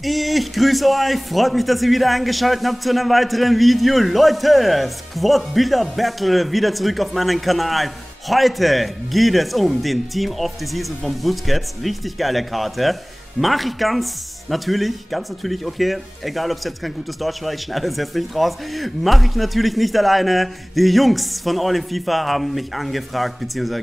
Ich grüße euch, freut mich, dass ihr wieder eingeschaltet habt zu einem weiteren Video. Leute, Squad Builder Battle wieder zurück auf meinen Kanal. Heute geht es um den Team of the Season von Busquets. Richtig geile Karte. Mache ich ganz natürlich, ganz natürlich, okay, egal ob es jetzt kein gutes Deutsch war, ich schneide es jetzt nicht raus. Mache ich natürlich nicht alleine. Die Jungs von All in FIFA haben mich angefragt bzw.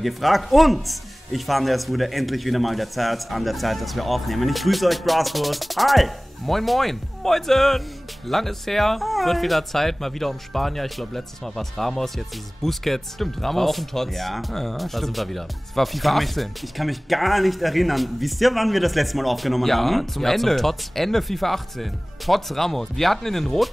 gefragt und ich fand, es wurde endlich wieder mal der Zeit, an der Zeit, dass wir aufnehmen. Ich grüße euch, Brasswurst. Hi! Moin, moin! Moinsen! Lang ist her, Hi. wird wieder Zeit, mal wieder um Spanier. Ich glaube, letztes Mal war es Ramos, jetzt ist es Busquets. Stimmt, Ramos. War auch ein Tots. Ja, ja da stimmt. sind wir wieder. Es war FIFA ich 18. Mich, ich kann mich gar nicht erinnern. Wisst ihr, wann wir das letzte Mal aufgenommen ja, haben? Zum ja, Ende. Zum Tots. Ende FIFA 18. Tots Ramos. Wir hatten ihn in Rot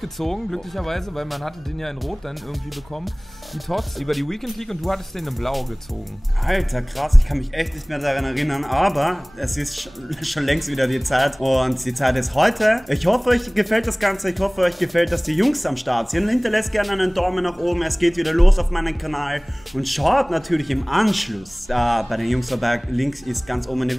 gezogen, glücklicherweise, weil man hatte den ja in Rot dann irgendwie bekommen. Die Tots über die Weekend League und du hattest den in Blau gezogen. Alter, krass. Ich kann mich echt nicht mehr daran erinnern, aber es ist schon längst wieder die Zeit und die Zeit ist heute. Ich hoffe, euch gefällt das Ganze. Ich hoffe, euch gefällt, dass die Jungs am Start sind. Hinterlässt gerne einen Daumen nach oben. Es geht wieder los auf meinen Kanal. Und schaut natürlich im Anschluss da bei den Jungs vorbei. Links ist ganz oben in der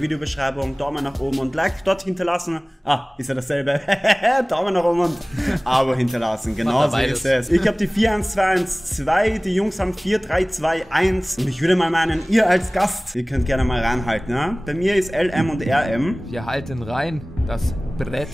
Videobeschreibung. Daumen nach oben und Like dort hinterlassen. Ah, ist ja dasselbe. Daumen nach oben und Abo hinterlassen. Genau so ist es. Ich habe die 41212. Die Jungs haben 4321. Und ich würde mal meinen, ihr als Gast, ihr könnt gerne mal reinhalten. Ja? Bei mir ist LM und RM. Wir halten rein das Brett.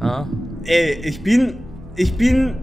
Ja. Ey, ich bin, ich bin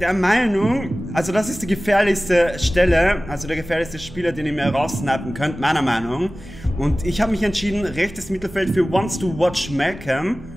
der Meinung, also das ist die gefährlichste Stelle, also der gefährlichste Spieler, den ihr mir raussnappen könnt, meiner Meinung. Und ich habe mich entschieden, rechtes Mittelfeld für Wants to Watch Malcolm.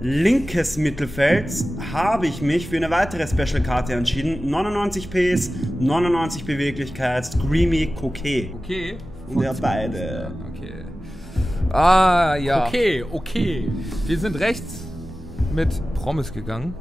Linkes Mittelfeld habe ich mich für eine weitere Special-Karte entschieden. 99 PS, 99 Beweglichkeit, Screamy Coquet. Okay. Und ja, beide. Okay. Ah, ja. Okay, okay. Wir sind rechts mit Promise gegangen.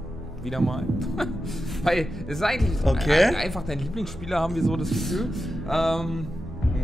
Wieder mal. Weil es ist eigentlich okay. einfach dein Lieblingsspieler, haben wir so das Gefühl. Ähm,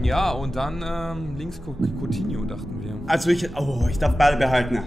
ja, und dann ähm, links Coutinho, dachten wir. Also ich, oh, ich darf beide behalten.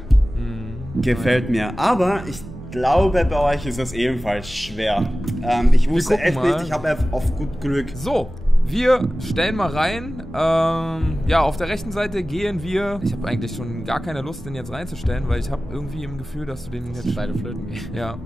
Gefällt mir. Aber ich glaube, bei euch ist es ebenfalls schwer. Ähm, ich wusste echt mal. nicht, ich habe auf gut Glück. So, wir stellen mal rein. Ähm, ja, auf der rechten Seite gehen wir. Ich habe eigentlich schon gar keine Lust, den jetzt reinzustellen, weil ich habe irgendwie im Gefühl, dass du den jetzt beide flöten gehen. Ja,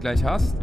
gleich hast.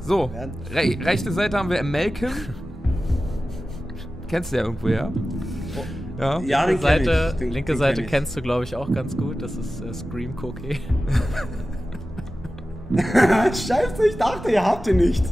So, re rechte Seite haben wir Malcolm. Kennst du ja irgendwo, ja? Ja, ja linke Seite, den, linke den Seite kennst du, glaube ich, auch ganz gut. Das ist äh, Scream Cookie. Scheiße, ich dachte, ihr habt ihn nicht.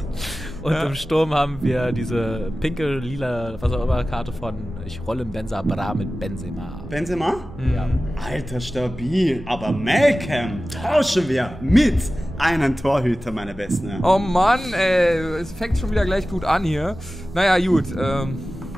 Und ja. im Sturm haben wir diese pinke, lila, was auch immer, Karte von Ich rolle Benza Bra mit Benzema. Benzema? Mhm. Ja. Alter, stabil. Aber Malcolm tauschen wir mit einem Torhüter, meine Besten. Oh Mann, ey. Es fängt schon wieder gleich gut an hier. Naja, gut. Ähm,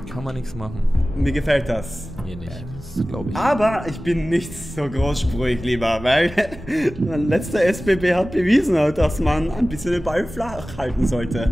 kann man nichts machen. Mir gefällt das. Mir nicht. glaube ich. Aber ich bin nicht so großspurig, lieber, weil mein letzter SBB hat bewiesen, dass man ein bisschen den Ball flach halten sollte.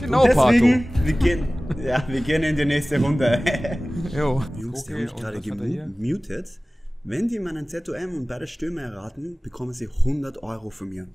Genau, Und deswegen, wir gehen, ja, wir gehen in die nächste Runde. jo. Jungs, die haben mich gerade gemutet. Wenn die meinen ZOM und beide Stürme erraten, bekommen sie 100 Euro von mir.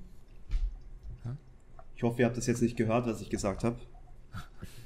Ich hoffe, ihr habt das jetzt nicht gehört, was ich gesagt habe.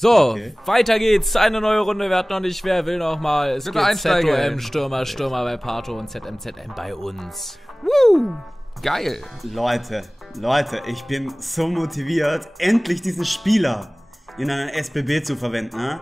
So, okay. weiter geht's. Eine neue Runde. Wer hat noch nicht? Wer will noch mal? Es Bitte geht ZOM, Stürmer, Stürmer bei Pato und ZMZM bei uns. Woo! Geil. Leute, Leute, ich bin so motiviert, endlich diesen Spieler in einen SBB zu verwenden. Ne?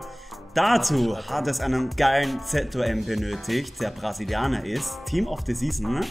Dazu hat es einen geilen ZOM benötigt, der Brasilianer ist. Team of the Season, ne?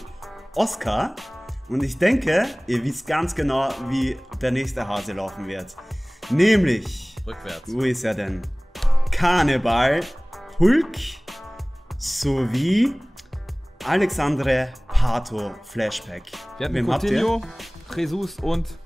Oscar. Und ich denke, ihr wisst ganz genau, wie der nächste Hase laufen wird. Nämlich Rückwärts. Wo ist er denn? Karneval, Hulk sowie Alexandre Pato Flashback. Wir hatten Wem Coutinho, Jesus und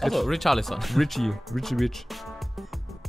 also, Richarlison. Richie, Richie Rich.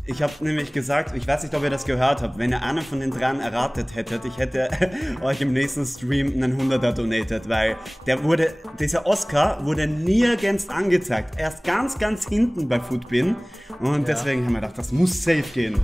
Ich habe nämlich gesagt, ich weiß nicht, ob ihr das gehört habt, wenn ihr einen von den dreien erratet hättet, ich hätte euch im nächsten Stream einen 100er donated, weil der wurde, dieser Oscar wurde nirgends angezeigt. Erst ganz, ganz hinten bei Foodbin und ja. deswegen haben wir gedacht, das muss safe gehen.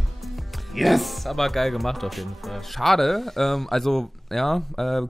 Yes! Aber geil gemacht auf jeden Fall. Schade, ähm, also, ja, äh,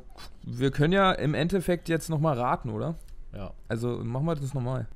wir können ja im Endeffekt jetzt nochmal raten, oder? Ja. Also, machen wir das nochmal.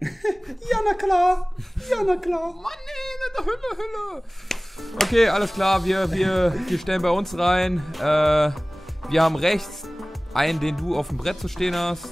ja, na klar. Ja, na klar. Mann, nee, in Hülle, Hülle. Okay, alles klar. Wir, wir, wir stellen bei uns rein. Äh, wir haben rechts einen, den du auf dem Brett zu stehen hast.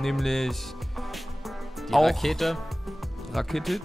Nämlich Die Auch. Rakete Rakitic.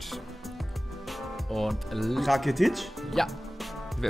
und L Rakitic? ja.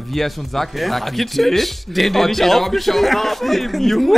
Wie er schon sagt, Okay. Rakitic, den, den Und ich auch habe. aufgeschrieben. Juhu.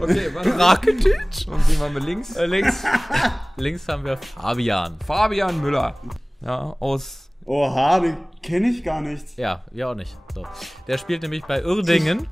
Okay, warte. Rakitic. Und sehen wir mal links. Äh, links, links haben wir Fabian. Fabian Müller. Ja, aus. Oha, den kenne ich gar nicht. Ja, wir auch nicht. So. Der spielt nämlich bei Uerdingen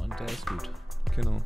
und der ist gut. Genau.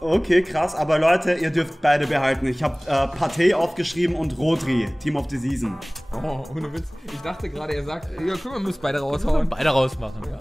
Okay, krass. Aber Leute, ihr dürft beide behalten. Ich habe äh, Partey aufgeschrieben und Rodri, Team of the Season. Oh, ohne Witz. Ich dachte gerade, er sagt, ja, guck mal, wir müssen beide raushauen. Beide rausmachen. Ja.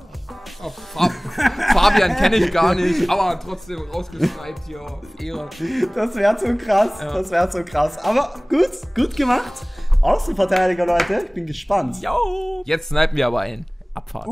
Oh, Fab Fabian kenne ich gar nicht, aber trotzdem rausgeschneit hier. Ehre. Das wäre so krass. Ja. Das wäre so krass. Aber gut, gut gemacht. Außenverteidiger, Leute. Ich bin gespannt. Jo. Jetzt snipen wir aber ein. Abfahrt.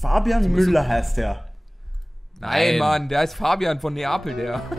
Fabian Müller heißt er. Nein, Nein. Mann, der ist Fabian von Neapel, der.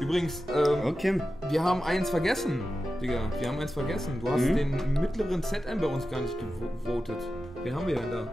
Übrigens, ähm, Okay. wir haben eins vergessen, Digga. Wir haben eins vergessen. Du hast Mhm. den mittleren ZM bei uns gar nicht gewotet. Wen haben wir denn da?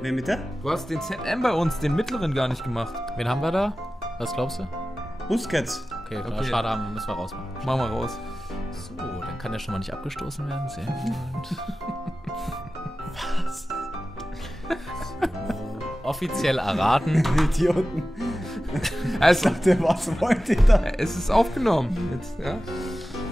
Wen bitte? Du hast den ZM bei uns, den mittleren, gar nicht gemacht. Wen haben wir da? Was glaubst du? Busquets. Okay, Okay. Na, schade, haben, müssen wir rausmachen. Mach mal raus. So, dann kann der schon mal nicht abgestoßen werden. Sehr gut. Offiziell erraten. Idioten. Also, Was wollt ihr da? es ist aufgenommen. Jetzt, ja.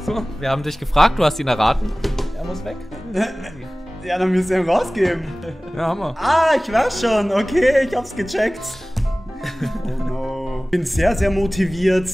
So. Wir haben dich gefragt, du hast ihn erraten. Er muss weg. Ja, dann müsst ihr ihn rausgeben. Ja, Hammer. Ah, ich weiß schon. Okay, ich hab's gecheckt. Oh no. Ich bin sehr, sehr motiviert,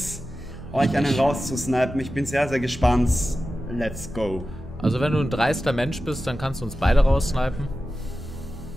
euch einen rauszusnipen. Ich bin sehr, sehr gespannt. Let's go. Also wenn du ein dreister Mensch bist, dann kannst du uns beide raussnipen.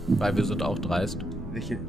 Weil wir sind auch dreist. Welche,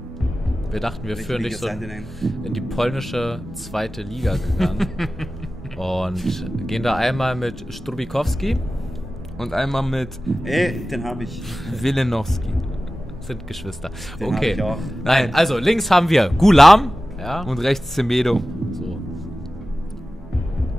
Wir dachten, wir welche führen Liga dich so in, die polnische zweite Liga gegangen. und gehen da einmal mit Strubikowski, Und einmal mit Ey, den hab ich. Wilenowski. sind Geschwister. Den okay. ich auch. Nein, also links haben wir Gulam. Ja. Und rechts Semedo. so.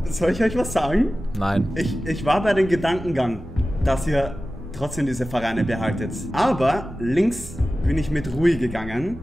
Soll ich euch was sagen? Nein. Ich, ich war bei dem Gedankengang, dass ihr trotzdem diese Vereine behaltet. Aber links bin ich mit Rui gegangen.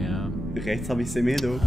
Ja. Rechts habe ich Semedo.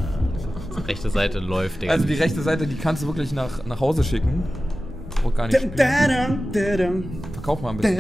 Rechte Seite läuft, Digga. Also die rechte Seite, die kannst du wirklich nach, nach Hause schicken. Und gar nicht spielen. Verkauf mal ein bisschen.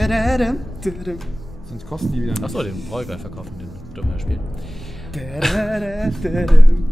Sonst kosten die wieder nicht. Achso, den brauche ich gleich verkaufen, den dürfen wir spielen. dadum.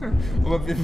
Aber wir,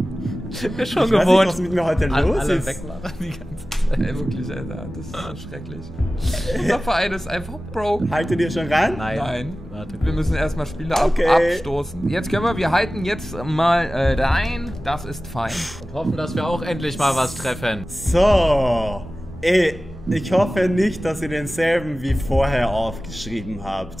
Ich bin schon Ich weiß nicht, was mit mir heute All- los alle ist. wegmachen die ganze Zeit. ey, wirklich, Alter, das ist so schrecklich. Unser Verein ist einfach broke. Haltet ihr schon rein? Nein. Nein. Warte. Wir müssen erstmal Spiele ab, Okay. abstoßen. Jetzt können wir, wir halten jetzt mal äh, rein. Das ist fein. Und hoffen, dass wir auch endlich mal was treffen. So. Ey, ich hoffe nicht, dass ihr denselben wie vorher aufgeschrieben habt.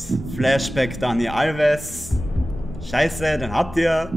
Flashback Dani Alves. Scheiße, dann habt ihr.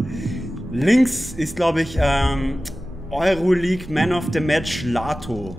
Links ist, glaube ich, ähm, Euroleague Man of the Match Lato.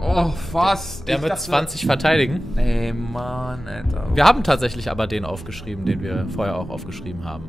Oh, was? Der Ich mit dachte- 20 verteidigen. Ey, Mann, Alter. Wir haben tatsächlich aber den aufgeschrieben, den wir vorher auch aufgeschrieben haben.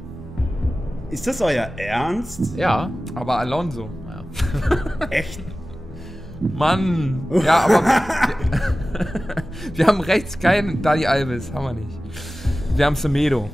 Ist das euer Ernst? Ja. Aber Alonso. ja. Echt? Mann. Ja, aber wir, wir haben rechts keinen Dani Alves. Haben wir nicht. Wir haben Semedo.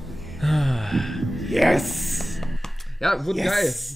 Yes! Ja, wird Yes.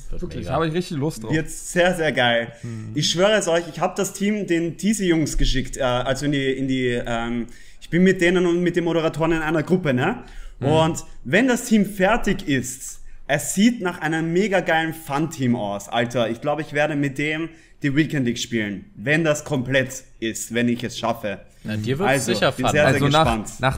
geil. Wirklich, da habe ich richtig Lust drauf. Wird sehr, sehr geil. Ich schwöre es euch, ich habe das Team den diese Jungs geschickt, äh, also in die, in die, ähm, ich bin mit denen und mit den Moderatoren in einer Gruppe, ne? Und wenn das Team fertig ist, es sieht nach einem mega geilen Fun-Team aus, Alter. Ich glaube, ich werde mit dem die Weekend League spielen, wenn das komplett ist, wenn ich es schaffe. Na, dir wird's Also, sicher bin fun. sehr, sehr Also nach, gespannt. nach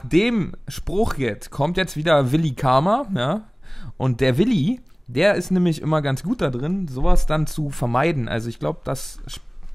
dem Spruch jetzt kommt jetzt wieder Willi Karma, ja. Und der Willi, der ist nämlich immer ganz gut da drin, sowas dann zu vermeiden. Also ich glaube, das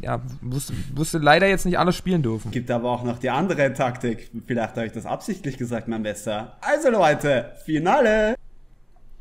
ja, wusste, wusste leider jetzt nicht alles spielen dürfen. Gibt aber auch noch die andere Taktik. Vielleicht habe ich das absichtlich gesagt, mein Bester. Also Leute, Finale!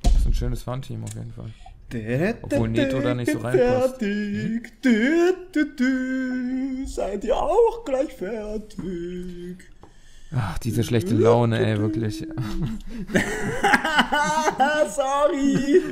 Das ist ein schönes Fun-Team auf jeden Fall. Obwohl Neto da nicht so reinpasst. Fertig. Seid ihr auch gleich fertig? Ach, diese schlechte Laune, ey, wirklich. Sorry.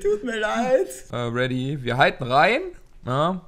Tut mir leid. Äh, ready. Wir halten rein. Ja.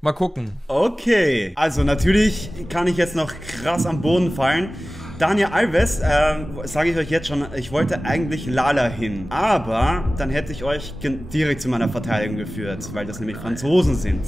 Mal gucken. Okay, also natürlich kann ich jetzt noch krass am Boden fallen. Daniel Alves, äh, sage ich euch jetzt schon, ich wollte eigentlich Lala hin. Aber dann hätte ich euch direkt zu meiner Verteidigung geführt, weil das nämlich Franzosen sind.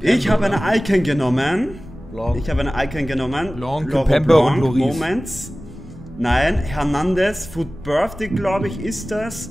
Ich habe eine Icon genommen. Blanc. Ich habe eine Icon genommen. Blanc, Laurent Kipembe und Blanc. Loris. Moment. Nein, Hernandez, Food Birthday, glaube ich, ist das.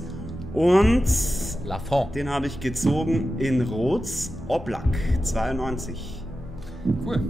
Und Lafont. den habe ich gezogen in Rot. Oblak, 92. Cool.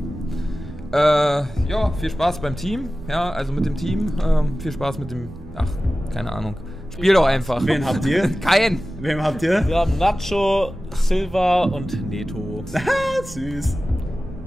Äh, ja, viel Spaß beim Team. Ja, also mit dem Team. Ähm, viel Spaß mit dem. Ach, keine Ahnung. Spiel doch einfach. Wen habt ihr? Kein. Wem habt ihr? Wir haben Nacho, Silva und Neto. Süß.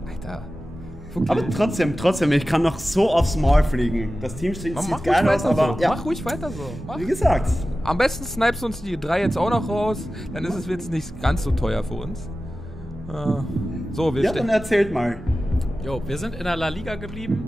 Alter. Aber trotzdem, trotzdem, ich kann noch so aufs Maul fliegen. Das Team sieht, ruhig geil aus, weiter aber so. ja, Mach ruhig weiter so. Mach. wie gesagt. Am besten snipest du uns die drei jetzt auch noch raus. Dann ist es jetzt nicht ganz so teuer für uns. Äh, so, wir Ja, dann stehen. erzählt mal. Jo, wir sind in der La Liga geblieben.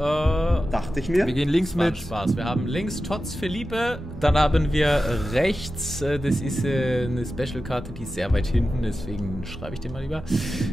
Äh, Dachte ich mir. Wir gehen links mit. Spaß. Wir haben links Tots Felipe, dann haben wir rechts, äh, das ist äh, eine Special-Karte, die ist sehr weit hinten, deswegen schreibe ich den mal lieber.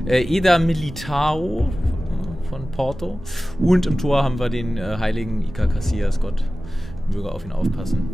Äh, Eda Militao von Porto. Und im Tor haben wir den äh, heiligen Iker Casillas, Gott möge auf ihn aufpassen.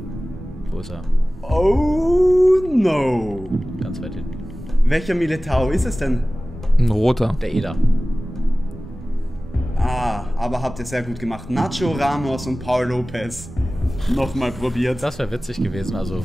Wo ist er? Oh no. Ganz weit hinten. Welcher Militao ist es denn? Ein roter. Der Eda. Aber habt ihr sehr gut gemacht. Nacho Ramos und Paul Lopez. Nochmal probiert. Das wäre witzig gewesen, also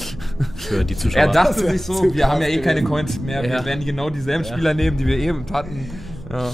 für die Zuschauer. Er dachte sich so, wir haben ja eh keine. Coins mehr. Wir Ja. werden genau dieselben Ja. Spieler nehmen, die wir eben hatten. Ja.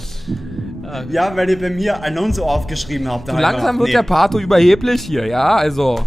Ah, Ja, weil ihr bei mir Alonso aufgeschrieben habt. So langsam wird nee. der Pato überheblich hier, ja? Also.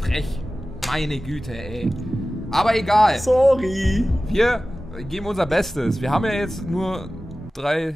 Frech. Meine Güte, ey. Aber egal. Sorry. Wir geben unser Bestes. Wir haben ja jetzt nur drei,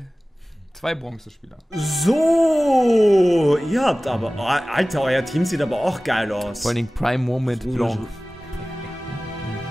zwei Bronzespieler. So, ihr habt aber. Oh, Alter, euer Team sieht aber auch geil aus. Vor allen Dingen Prime Moment Blanc.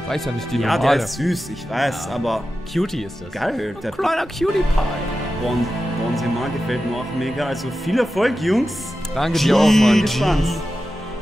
Weiß ja nicht die ja, der normale. ist süß, ich weiß, aber Cutie ist das. geil. Der Kleiner Cutie Pie. Bon, Benzema gefällt mir auch mega. Also viel Erfolg, Jungs. Danke dir auch, Mann.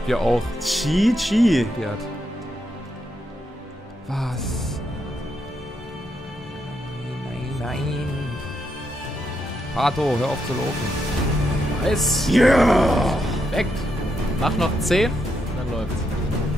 Wir auch, GG. Gerd. Was? Nein, nein, nein. Pato, hör auf zu laufen. Nice. Yeah. Weg. Mach noch 10, dann läuft's.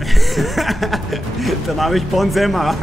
Dann habe ich Benzema.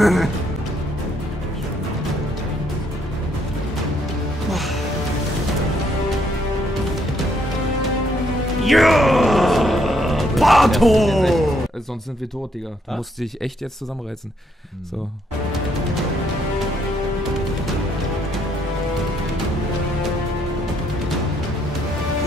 Ja! Pato! Äh, Sonst sind wir tot, Digga. Du Ah. musst dich echt jetzt zusammenreißen. So.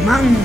Mann!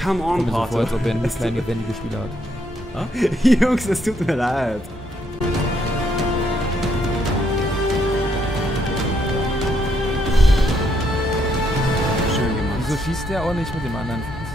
Come on, mir so vor, als ob er einen kleinen lebendigen Spieler hat. Jungs, es tut mir leid. Schön gemacht. Wieso schießt der auch nicht mit dem anderen Fuß?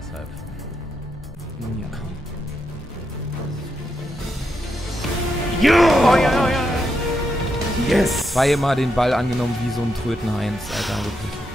Deshalb. Ja. Yes! Zweimal den Ball angenommen wie so ein Trötenheinz, Alter, wirklich.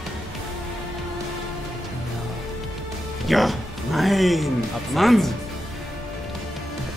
Ja! Nein! Abseits. Mann!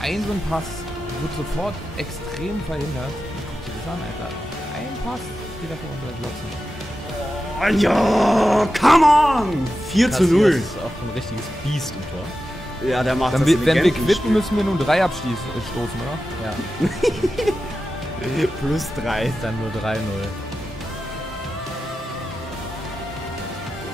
Ein so ein Pass wird sofort extrem verhindert. Guck dir das an, Alter. Ein Pass steht da vor unserer Glotze. Oh, ja! Come on! 4 zu 0. ist auch ein richtiges Biest im Tor. Ja, der macht Dann, das wir- wenn wir quitten, müssen wir nun drei abstoßen, oder? Ja, Plus 3. dann nur 3-0.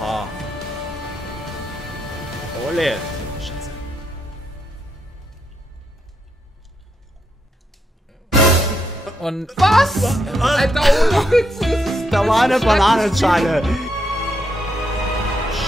Ha. Ole. Scheiße. Und Was? Alter, ohne Witz, das ist Da war eine Bananenschale.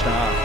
Stark.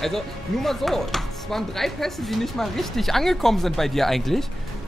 Also, nur mal so. Es waren drei Pässe, die nicht mal richtig angekommen sind bei dir eigentlich.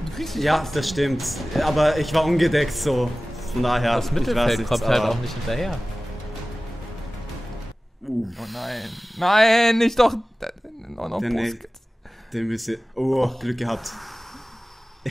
Du kriegst dich Ja, das stimmt. Aber ich war ungedeckt so. Von daher. das ich weiß Mittelfeld kommt halt auch nicht hinterher. Oh nein. Nein, nicht doch. Auch noch Der ne-. Den müsste. Oh, Glück gehabt.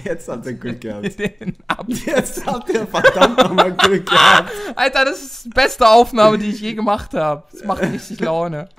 Jetzt hat er Glück gehabt. Den ab. Jetzt hat er verdammt nochmal Glück gehabt. Alter, das ist die beste Aufnahme, die ich je gemacht habe. Das macht richtig Laune.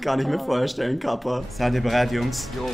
Kann ich mir vorstellen, Kappa. Seid ihr bereit, Jungs? Jo.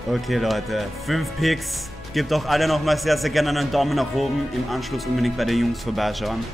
Okay, Leute. Fünf Picks. Gebt doch alle nochmal sehr, sehr gerne einen Daumen nach oben. Im Anschluss unbedingt bei den Jungs vorbeischauen.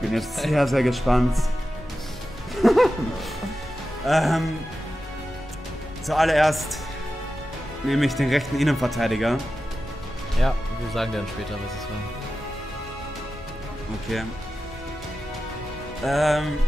Bin jetzt sehr, sehr gespannt. ähm, zuallererst nehme ich den rechten Innenverteidiger. Ja, wir sagen dann später, was es war. Okay. Ähm.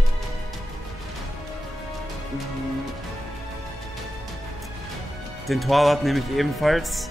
Den Torwart nehme ich ebenfalls.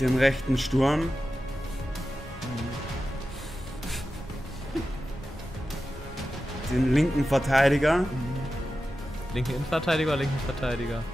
Den rechten Sturm. Den linken Verteidiger. Linken Innenverteidiger oder linken Verteidiger?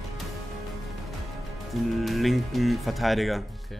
Den linken Verteidiger. Okay.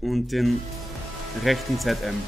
Und den rechten ZM.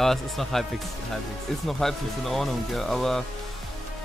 Aber es ist noch halbwegs, halbwegs. Ist noch halbwegs in Ordnung, ja, aber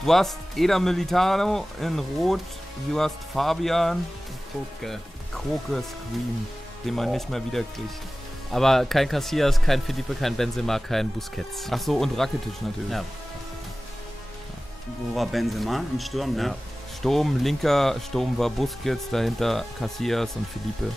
du hast Eda Militano in Rot, du hast Fabian Gucke. Kroke Scream, den man nicht mehr wiederkriegt. Aber kein Casillas, kein Felipe, kein Benzema, kein Busquets. Ach so, und Rakitic natürlich. Ja. Wo war Benzema? Im Sturm, ne? Ja. Sturm, linker Sturm war Busquets, dahinter Casillas und Felipe.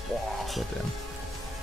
ZM.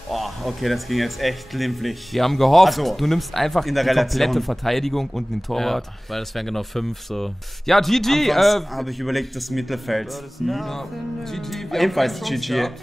Oh, okay, das ging jetzt echt glimpflich. Wir haben gehofft, Also, du nimmst einfach in der die Relation. komplette Verteidigung und den Torwart. Ja, weil das wären genau fünf, so. Ja, GG. Äh, Anfangs habe ich überlegt, das Mittelfeld. ja, GG. wir Ebenfalls GG. gehabt.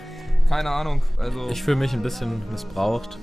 Keine Ahnung, also Ich fühle mich ein bisschen missbraucht.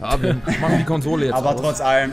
ja, wir machen die Konsole jetzt Aber aus. trotz allem,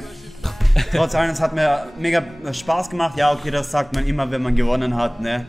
trotz allem, es hat mir mega Spaß gemacht. Ja, okay, das sagt man immer, wenn man gewonnen hat, ne?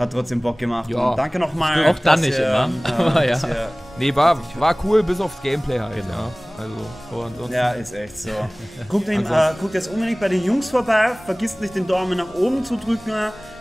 Hat trotzdem Bock gemacht. Ja. Und danke nochmal. Auch dann nicht ihr, immer, äh, aber ja. ihr- Nee, war, war cool, bis aufs Gameplay halt, Genau. ja. Also, aber ansonsten. Ja, ist echt so. Guckt, ihn, äh, guckt jetzt unbedingt bei den Jungs vorbei. Vergisst nicht den Daumen nach oben zu drücken.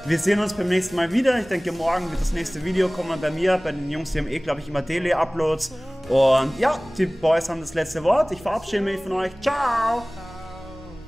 Wir sehen uns beim nächsten Mal wieder. Ich denke, morgen wird das nächste Video kommen bei mir. Bei den Jungs, die haben eh, glaube ich, immer Daily-Uploads. Und ja, die Boys haben das letzte Wort. Ich verabschiede mich von euch. Ciao!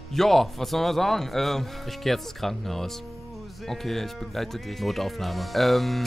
Ja, was soll man sagen? Ähm, Ich gehe jetzt ins Krankenhaus. Okay, ich begleite dich. Notaufnahme. Ähm,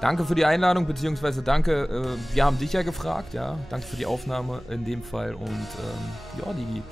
danke für die Einladung, beziehungsweise danke, äh, wir haben dich ja gefragt, ja. Danke für die Aufnahme in dem Fall und ähm, ja, die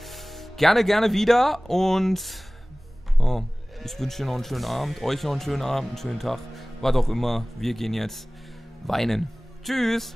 gerne, gerne wieder und oh, ich wünsche dir noch einen schönen Abend, euch noch einen schönen Abend, einen schönen Tag, was auch immer. Wir gehen jetzt weinen. Tschüss!